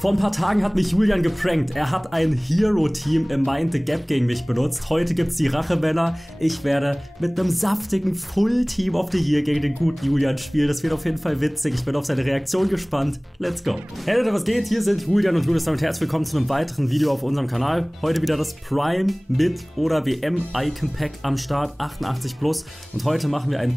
Vor ein paar Tagen hat mich Julian geprankt. Er hat ein Hero-Team im Mind the Gap gegen mich benutzt. Heute gibt's die Rachemänner. Ich werde mit einem saftigen Full-Team of the Year gegen den guten Julian spielen. Das wird auf jeden Fall witzig. Ich bin auf seine Reaktion gespannt. Let's go. Hey Leute, was geht? Hier sind Julian und Julius damit herzlich willkommen zu einem weiteren Video auf unserem Kanal. Heute wieder das Prime mit oder WM Icon Pack am Start 88 plus. Und heute machen wir ein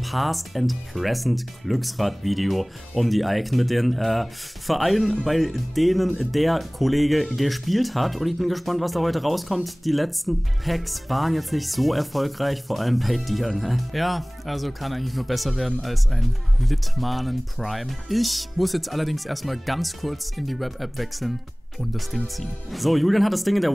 Past and Present Glücksrad Video um die Icon mit den äh, Vereinen, bei denen der Kollege gespielt hat. Und ich bin gespannt, was da heute rauskommt. Die letzten Packs waren jetzt nicht so erfolgreich, vor allem bei dir, ne? Ja, also kann eigentlich nur besser werden als ein Litmanen Prime. Ich muss jetzt allerdings erstmal ganz kurz in die Web-App wechseln und das Ding ziehen. So, Julian hat das Ding in der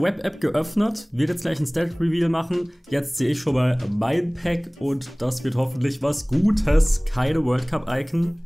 Web-App geöffnet, wird jetzt gleich ein Stat-Reveal machen. Jetzt sehe ich schon mal mein Pack und das wird hoffentlich was Gutes. Keine World Cup-Icon.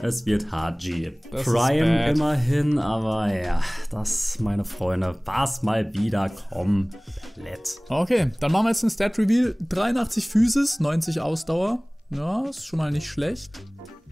Es wird HG. Das Prime immerhin, aber ja, das, meine Freunde, war's mal wieder komplett. Okay, dann machen wir jetzt ein Stat-Reveal. 83 Physis, 90 Ausdauer. Ja, ist schon mal nicht schlecht.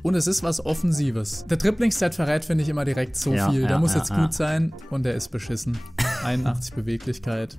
Und es ist was Offensives. Der Tripling-Stat verrät, finde ich, immer direkt so ja, viel. Der ja, muss ja, jetzt gut sein und der ist beschissen. 81 Beweglichkeit.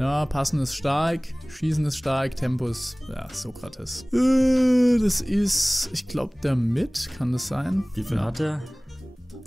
Ja, Passen ist stark, Schießen ist stark, Tempo ist, ja, Sokrates. Äh, das ist, ich glaube, der Mit, kann das sein? Wie viel ja. hat er?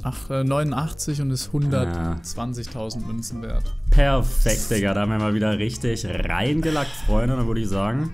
Ach, 89 und ist 120.000 ja. Münzen wert. Perfekt, Digga. Da haben wir mal wieder richtig reingelackt, Freunde. Dann würde ich sagen,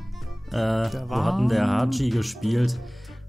äh, wo hatten der Hachi gespielt?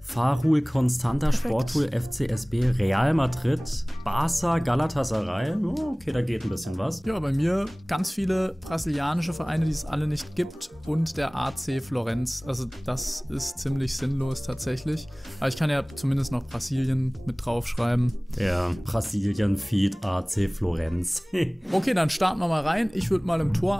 Farul Constanta, Sportul FCSB, Real Madrid, Barca, Galatasaray. Oh, okay, da geht ein bisschen was. Ja, bei mir ganz viele brasilianische Vereine, die es alle nicht gibt und der AC Florenz. Also das ist ziemlich sinnlos tatsächlich. Aber ich kann ja zumindest noch Brasilien mit draufschreiben. Ja, Brasilien Feed AC Florenz. okay, dann starten wir mal rein. Ich würde mal im Tor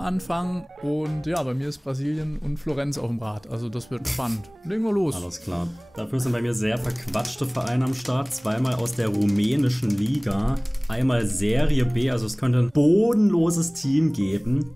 anfangen und ja, bei mir ist Brasilien und Florenz auf dem Rad. Also das wird spannend. Legen wir los. Alles klar. Dafür sind bei mir sehr verquatschte Vereine am Start. Zweimal aus der rumänischen Liga. Einmal Serie B, also es könnte ein bodenloses Team geben.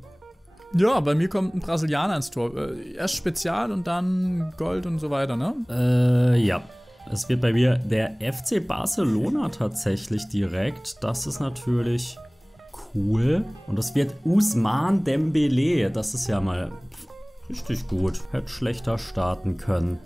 Ja, bei mir kommt ein Brasilianer ins Tor. Äh, erst Spezial und dann Gold und so weiter, ne? Äh, ja. Es wird bei mir der FC Barcelona tatsächlich direkt. Das ist natürlich cool. Und das wird Usman Dembele. Das ist ja mal richtig gut. Hätte schlechter starten können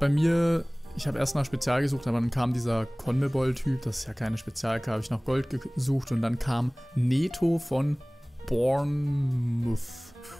bei mir, ich habe erst nach Spezial gesucht, aber dann kam dieser Conmebol-Typ, das ist ja keine Spezialkarte, habe ich nach Gold gesucht und dann kam Neto von Bournemouth.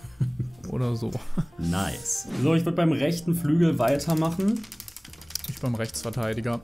Oder so. Nice. So, ich würde beim rechten Flügel weitermachen. Ich beim Rechtsverteidiger.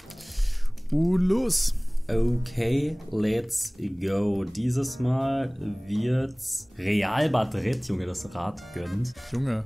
Uh, los. Okay, let's go. Dieses Mal wird's Real Madrid, Junge, das Rad gönnt. Junge,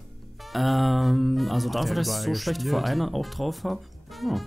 ähm, also Ach, dafür, dass ich so schlechte Vereine auch drauf habe. Oh.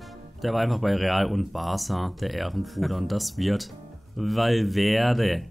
Der war einfach bei Real und Barca, der Ehrenbruder. und das wird Valverde.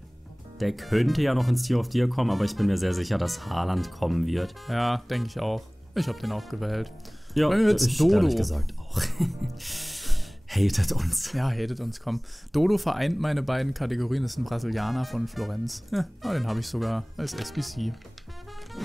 Der könnte ja noch ins Tier of Dir kommen, aber ich bin mir sehr sicher, dass Haaland kommen wird. Ja, denke ich auch. Ich habe den auch gewählt. Ja, Bei mir wird's ich Dodo. ehrlich gesagt auch. hatet uns. Ja, hatet uns, komm. Dodo vereint meine beiden Kategorien. Das ist ein Brasilianer von Florenz. Ja, den habe ich sogar als SBC.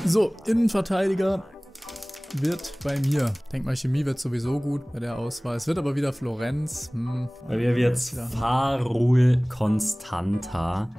So, Innenverteidiger wird bei mir. Ich denke mal, Chemie wird sowieso gut bei der Auswahl. Es wird aber wieder Florenz. Hm. Bei mir wird es Farul Constanta.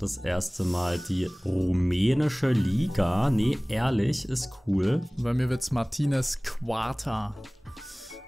Das erste Mal die rumänische Liga. Nee, ehrlich, ist cool. Bei mir wird es Martinez Quarta.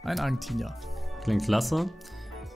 Ein Argentinier. Klingt klasse.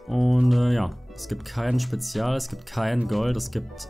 Und äh, ja, es gibt kein Spezial, es gibt kein Gold, es gibt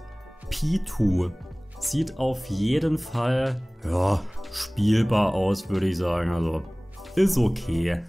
Pitu. Sieht auf jeden Fall, ja, spielbar aus, würde ich sagen. Also, ist okay.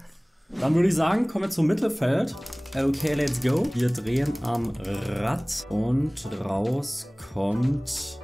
Dann würde ich sagen, kommen wir zum Mittelfeld. Okay, let's go. Wir drehen am Rad und raus kommt...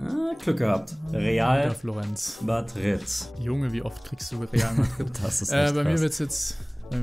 Ah, Glück gehabt. Real Florenz. Madrid. Junge, wie oft kriegst du Real Madrid? das ist äh, Bei krass. mir wird es jetzt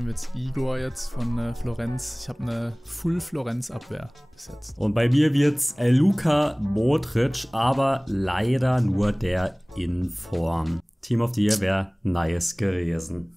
mit Igor jetzt von äh, Florenz. Ich habe eine Full-Florenz-Abwehr bis jetzt. Und bei mir wird's äh, Luka Modric, aber leider nur der in Form. Team of the Year wäre nice gewesen.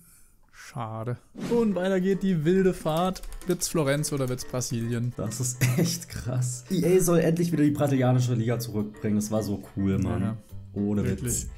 Schade. Und weiter geht die wilde Fahrt. Wird's Florenz oder wird's Brasilien? Das ist echt krass. EA soll endlich wieder die brasilianische Liga zurückbringen. Das war so cool, Mann. Ja, Ohne Wirklich. Witz.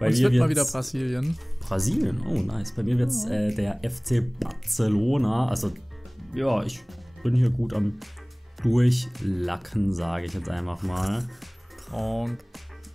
Bei Und es wird mal wieder Brasilien. Brasilien, oh nice. Bei mir wird es äh, der FC Barcelona. Also, ja, ich bin hier gut am Durchlacken, sage ich jetzt einfach mal. Trank.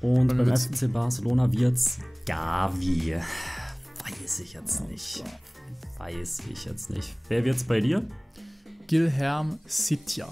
Und beim FC Barcelona wird's Gavi. Weiß ich jetzt nicht. Weiß ich jetzt nicht. Wer wird's bei dir? Gilherm Sitja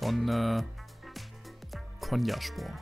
von äh, Konyaspor.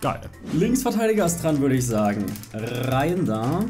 Geil. Linksverteidiger ist dran, würde ich sagen. Rein da.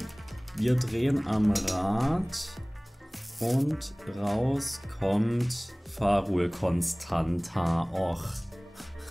Wir drehen am Rad. Und raus kommt Farul Konstanta. Och.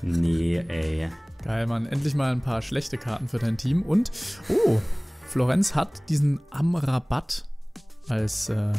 Nee, ey. Geil, Mann. Endlich mal ein paar schlechte Karten für dein Team. Und, oh, Florenz hat diesen Amrabat als äh,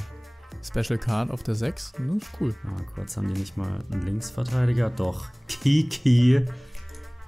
Special Card auf der 6. Das ist cool. Ja, kurz haben die nicht mal einen Linksverteidiger. Doch, Kiki.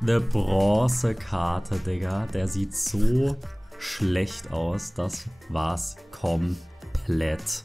Eine Bronzekarte, Digga. Der sieht so schlecht aus. Das war's komplett.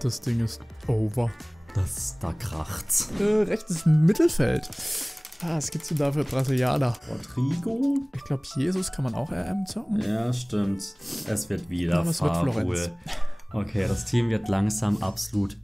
Das Ding ist over. Das, da kracht's. Äh, rechtes Mittelfeld. Ah, was gibt's denn da für Brasilianer? Rodrigo? Ich glaube, Jesus kann man auch RM zocken. Ja, stimmt. Es wird wieder ja, Farul. Okay, das Team wird langsam absolut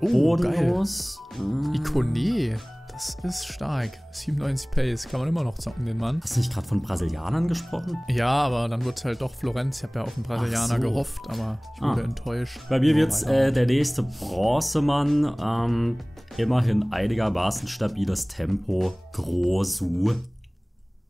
oh, bodenlos. Mm. Ikone. Das ist stark. 97 Pace. Kann man immer noch zocken, den Mann. Hast du nicht gerade von Brasilianern gesprochen? Ja, aber dann wird es halt doch Florenz. Ich habe ja auf einen Brasilianer so. gehofft, aber ich wurde ah. enttäuscht. Bei mir wird es äh, der nächste Bronzemann. Ähm, immerhin einigermaßen stabiles Tempo. Grosu.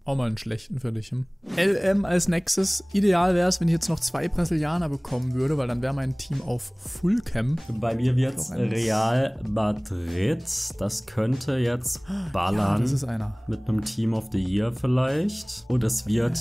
Auch mal einen schlechten für dich. Hm? LM als nächstes. Ideal wäre es, wenn ich jetzt noch zwei Brasilianer bekommen würde, weil dann wäre mein Team auf Fullcam. Bei mir wird es Real Madrid. Das könnte jetzt ballern. Ja, das ist einer. Mit einem Team of the Year vielleicht. Und es wird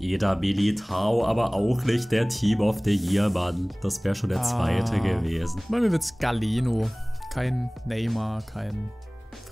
Eda Militao, aber auch nicht der Team of the Year, Mann. Das wäre schon der ah. zweite gewesen. Bei mir wird es Galeno. Kein Neymar, kein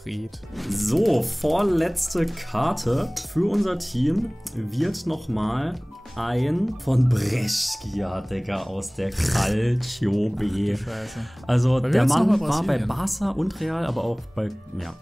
Fred. So, vorletzte Karte für unser Team wird nochmal ein von Brescia, Digga, aus der Calcio B. Scheiße. Also bei der Mann war bei Barca und Real, aber auch bei, ja,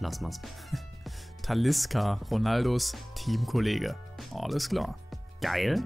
lass mal's. Talisca, Ronaldos Teamkollege. Alles klar. Geil.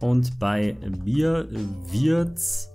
Und bei mir wird's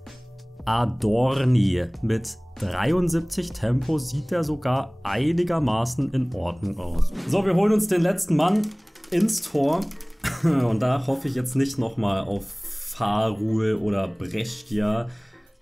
Adorni mit 73 Tempo sieht er sogar einigermaßen in Ordnung aus. So, wir holen uns den letzten Mann ins Tor. Und da hoffe ich jetzt nicht nochmal auf Farul oder Brescia,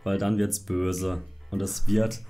weil dann wird's böse. Und es wird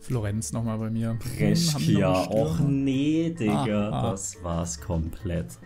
Florenz nochmal bei mir. Brescia. Hm, Och nee, Digga. Ah, ah. Das war's komplett.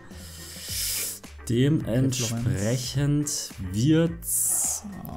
Dementsprechend wird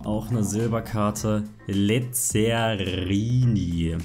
auch eine Silberkarte Lezzerini.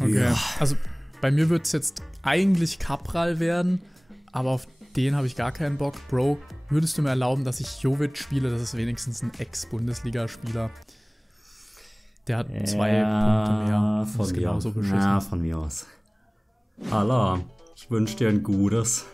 Okay, ja. also bei mir wird es jetzt eigentlich Capral werden, aber auf den habe ich gar keinen Bock. Bro, würdest du mir erlauben, dass ich Jovic spiele? Das ist wenigstens ein Ex-Bundesligaspieler. Der hat ja, zwei Punkte mehr. Von mir, genauso beschissen. Ja, von mir aus. Allah, ich wünsche dir ein Gutes.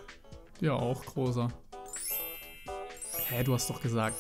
Ja, auch großer. Hä, du hast doch gesagt.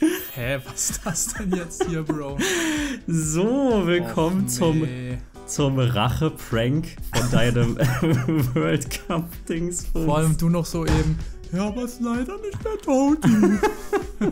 Hä, was ist das denn jetzt hier, Bro? So, willkommen Och, zum, zum Rache-Prank von deinem World Cup-Dings. Vor allem du noch so eben. Ja, aber ist leider nicht der Toti. ja,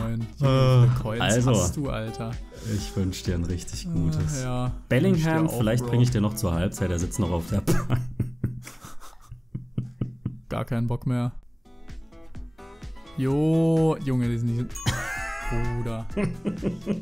moin. Uh, also, hast du, Alter. Ich wünsche dir ein richtig gutes. Uh, ja, Bellingham, vielleicht bringe ich dir noch zur Halbzeit, er sitzt noch auf der Bank gar keinen Bock mehr. Jo, Junge, die sind nicht. Bruder.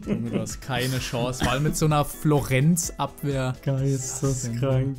Junge, du hast keine Chance. Vor allem mit so einer Florenz-Abwehr. Geisteskrank.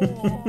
Oh.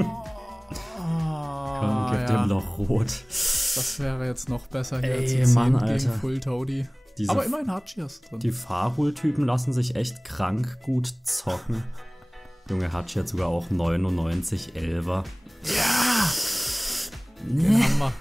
Komm, gib ja. dem Loch rot. Das wäre jetzt noch besser hier Ey, zu Mann, Alter. gegen Full Toady. Diese Aber immerhin Hachi drin. Die Farul-Typen lassen sich echt krank gut zocken. Junge, Hachi hat sogar auch 99 11er. Ja! Nee. Hammer.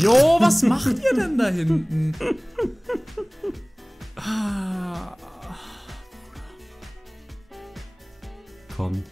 Jo, was macht ihr denn da hinten? Komm.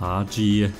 Haji.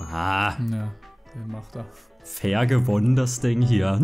Ah. Ja, den macht er. Fair gewonnen, das Ding hier.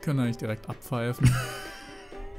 Können eigentlich direkt abpfeifen.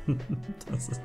das ist,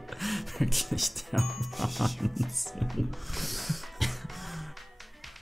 wirklich der Wahnsinn.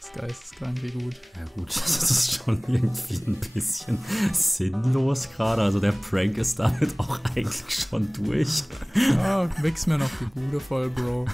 Das geisteskrank, wie gut. Ja gut, das ist schon irgendwie ein bisschen sinnlos gerade. Also der Prank ist damit auch eigentlich schon durch. Ja, mix mir noch die Bude voll, Bro.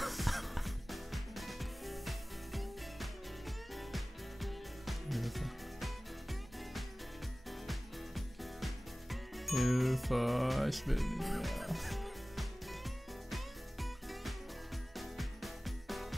Hilfe, ich will nicht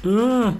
mehr.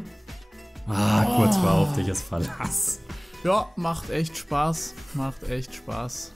Ah, oh. kurz war auf dich es Verlass. Ja, macht echt Spaß. Macht echt Spaß.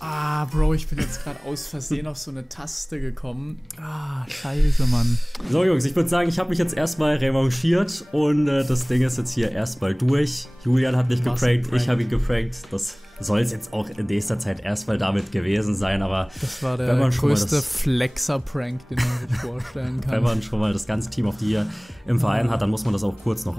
Ah, Bro, ich bin jetzt gerade aus Versehen auf so eine Taste gekommen. Ah, scheiße, Mann. So, Jungs, ich würde sagen, ich habe mich jetzt erstmal revanchiert und äh, das Ding ist jetzt hier erstmal durch. Julian hat mich geprankt, ich habe ihn geprankt. Das soll es jetzt auch in nächster Zeit erstmal damit gewesen sein, aber das war der größte Flexer-Prank, den man sich vorstellen kann. Wenn man schon mal das ganze Team auf die hier im Verein hat, dann muss man das auch kurz noch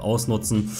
ausnutzen.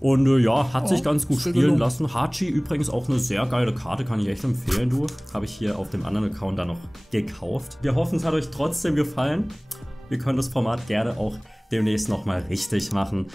Und äh, ja, hat oh, sich ganz gut spielen lassen. Hachi übrigens auch eine sehr geile Karte, kann ich echt empfehlen, du. Habe ich hier auf dem anderen Account da noch gekauft. Wir hoffen, es hat euch trotzdem gefallen. Wir können das Format gerne auch demnächst nochmal richtig machen.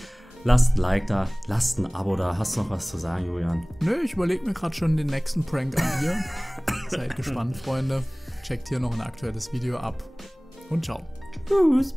Lasst ein Like da, lasst ein Abo da. Hast du noch was zu sagen, Julian? Nö, ich überlege mir gerade schon den nächsten Prank an hier. Seid gespannt, Freunde. Checkt hier noch ein aktuelles Video ab. Und ciao. Tschüss.